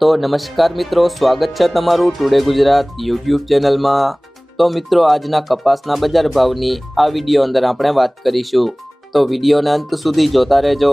તો નમસ્કાર મિત્રો, સ્વાગત છે તમારું ટુડે ગુજરાત યુટ્યુબ ચેનલમાં. તો મિત્રો, આજના કપાસના બજાર ભાવની આ વીડિયો અંદર આપણે વાત કરીશું. તો વિડીયોને અંત સુધી જોતા રહેજો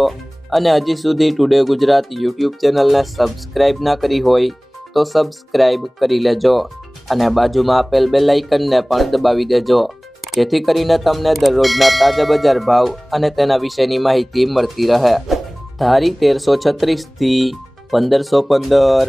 અને હજી સુધી ટુડે ગુજરાત યુટ્યુબ ચેનલને સબસ્ક્રાઇબ ના કરી હોય તો સબસ્ક્રાઇબ કરી લેજો અને બાજુમાં આપેલ બેલ આઇકનને પણ દબાવી દેજો. જેથી કરીને તમને દરરોજના તાજા બજાર ભાવ અને તેના વિશેની માહિતી મળતી રહે. ધારી તેરસો છત્રીસથી પંદરસો પંદર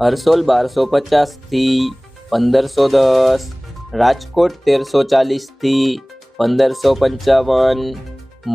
હરસોલ બારસો પચાસથી પંદરસો દસ, રાજકોટ તેરસો ચાલીસથી પંદરસો પંચાવન,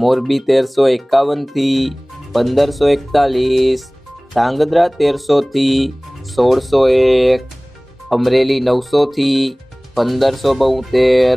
મોરબી તેરસો એકાવનથી પંદરસો એકતાલીસ, ધાંગધ્રા તેરસોથી સોળસો એક, અમરેલી નવસોથી પંદરસો બોતેર,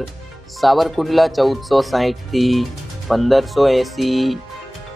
સાવરકુંડલા ચૌદસો સાહીઠથી પંદરસો એંસી,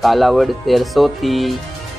કાલાવડ તેરસોથી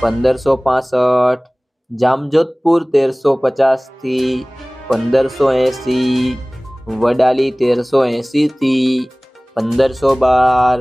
પંદરસો પાસઠ, જામજોધપુર તેરસો પચાસથી, પંદરસો એંસી, વડાલી તેરસો એંસીથી પંદરસો બાર,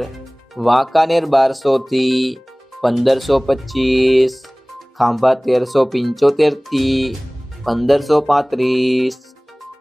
વાંકાનેર બારસોથી, પંદરસો પચીસ, ખાંભા તેરસો પંચોતેરથી, પંદરસો પાંત્રીસ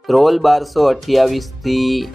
ત્રોલ બારસો અઠ્યાવીસથી,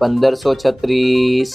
પંદરસો છત્રીસ,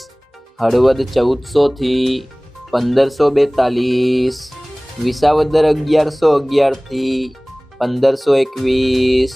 હળવદ ચૌદસોથી, પંદરસો બેતાલીસ વિસાવદર અગિયારસો અગિયારથી પંદરસો એકવીસ,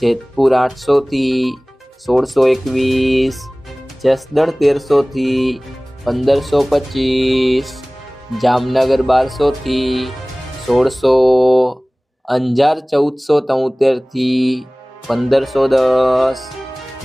જેતપુર આઠસોથી સોળસો એકવીસ, જસદણ તેરસોથી પંદરસો પચીસ, જામનગર બારસોથી સોળસો, અંજાર ચૌદસો તોતેરથી પંદરસો દસ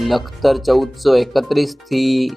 લખતર ચૌદસો એકત્રીસથી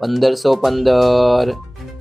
પંદરસો પંદર,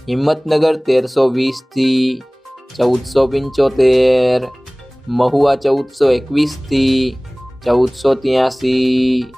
હિંમતનગર તેરસો વીસથી ચૌદસો પંચોતેર, મહુવા ચૌદસો એકવીસથી, ચૌદસો ત્યાંસી,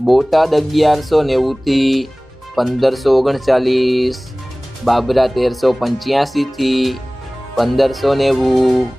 બોટાદ અગિયારસો નેવુંથી, પંદરસો ઓગણચાલીસ, બાબરા તેરસો પંચ્યાસીથી, પંદરસો નેવું,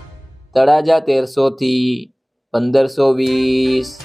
તળાજા તેરસોથી, પંદરસો વીસ,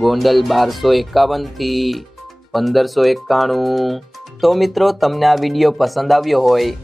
ગોંડલ બારસો એકાવનથી, પંદરસો એકાણું. તો મિત્રો, તમને આ વીડિયો પસંદ આવ્યો હોય,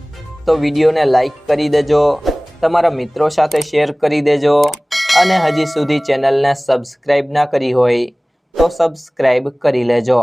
તો વિડીયોને લાઈક કરી દેજો. તમારા મિત્રો સાથે શેર કરી દેજો અને હજી સુધી ચેનલને સબસ્ક્રાઈબ ના કરી હોય તો સબસ્ક્રાઈબ કરી લેજો.